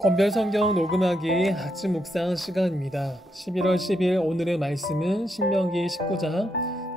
건별성경 녹음하기 아침 묵상 시간입니다. 11월 10일 오늘의 말씀은 신명기 19장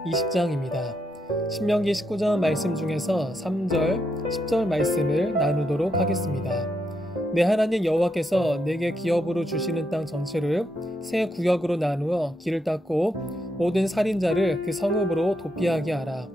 20장입니다. 신명기 19장 말씀 중에서 3절, 10절 말씀을 나누도록 하겠습니다. 내 하나님 여호와께서 내게 기업으로 주시는 땅 전체를 세 구역으로 나누어 길을 닦고 모든 살인자를 그 성읍으로 도피하게 하라.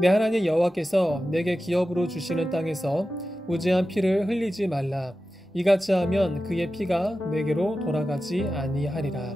내 하나님 여호와께서 내게 기업으로 주시는 땅에서 무죄한 피를 흘리지 말라. 이같이 하면 그의 피가 내게로 돌아가지 아니하리라.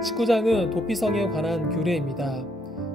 19장은 도피성에 관한 규례입니다.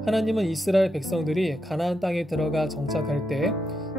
하나님은 이스라엘 백성들이 가나안 땅에 들어가 정착할 때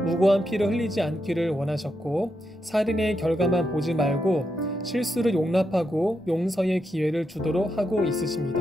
무고한 피를 흘리지 않기를 원하셨고 살인의 결과만 보지 말고 실수를 용납하고 용서의 기회를 주도록 하고 있으십니다.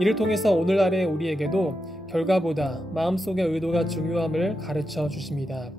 이를 통해서 오늘날의 우리에게도 결과보다 마음속의 의도가 중요함을 가르쳐 주십니다.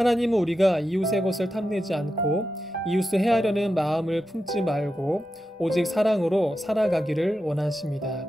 하나님은 우리가 이웃의 것을 탐내지 않고 이웃을 해하려는 마음을 품지 말고 오직 사랑으로 살아가기를 원하십니다.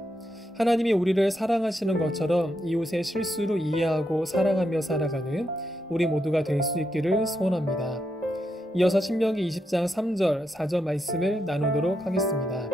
하나님이 우리를 사랑하시는 것처럼 이웃의 실수를 이해하고 사랑하며 살아가는 우리 모두가 될 수 있기를 소원합니다. 이어서 신명기 20장 3절, 4절 말씀을 나누도록 하겠습니다.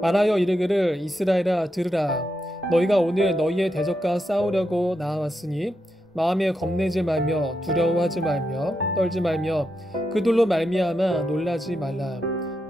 말하여 이르기를 이스라엘아 들으라 너희가 오늘 너희의 대적과 싸우려고 나아왔으니 마음에 겁내지 말며 두려워하지 말며 떨지 말며 그들로 말미암아 놀라지 말라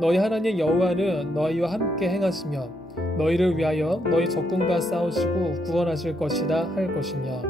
너희 하나님 여호와는 너희와 함께 행하시며 너희를 위하여 너희 적군과 싸우시고 구원하실 것이다 할 것이며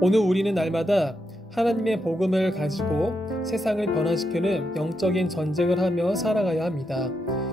오늘 우리는 날마다 하나님의 복음을 가지고 세상을 변화시키는 영적인 전쟁을 하며 살아가야 합니다.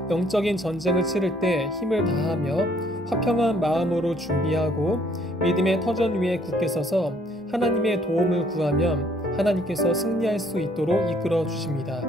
영적인 전쟁을 치를 때 힘을 다하며 화평한 마음으로 준비하고 믿음의 터전 위에 굳게 서서 하나님의 도움을 구하면 하나님께서 승리할 수 있도록 이끌어 주십니다.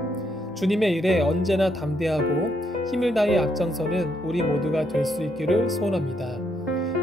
주님의 일에 언제나 담대하고 힘을 다해 앞장서는 우리 모두가 될 수 있기를 소원합니다.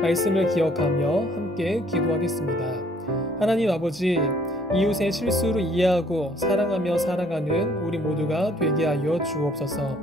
말씀을 기억하며 함께 기도하겠습니다. 하나님 아버지, 이웃의 실수를 이해하고 사랑하며 살아가는 우리 모두가 되게 하여 주옵소서.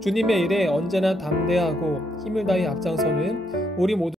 주님의 일에 언제나 담대하고 힘을 다해 앞장서는 우리 모두